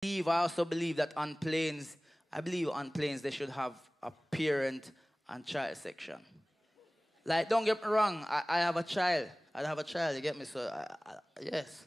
believe, I also believe that on planes, I believe on planes they should have a parent and child section. Like, don't get me wrong, I, I have a child. I have a child, you get me? So, I, I, yes.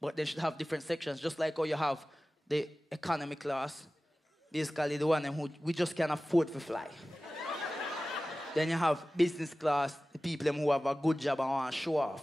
But they should have different sections, just like how you have the economy class. Basically, the one who we just can't afford to fly. then you have business class, the people who have a good job and want to show off.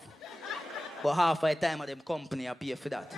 But half the time of them company I pay for that.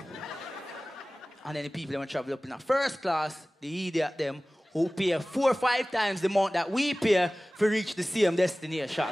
And then the people that travel up in a first class, the idiot them who pay four or five times the amount that we pay to reach the same destination.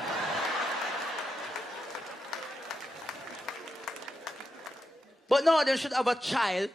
but no, they should have a child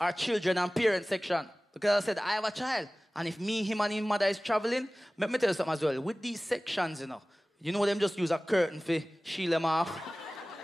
or children and parent section. Because I said, I have a child. And if me, him, and his mother is traveling, let me tell you something as well. With these sections, you know, you know them just use a curtain for shield them off.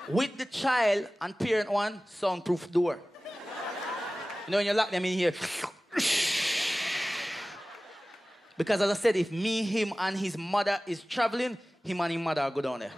With the child and parent one, soundproof door. You know, when you lock them in here. Because as I said, if me, him, and his mother is traveling, him and his mother go down there.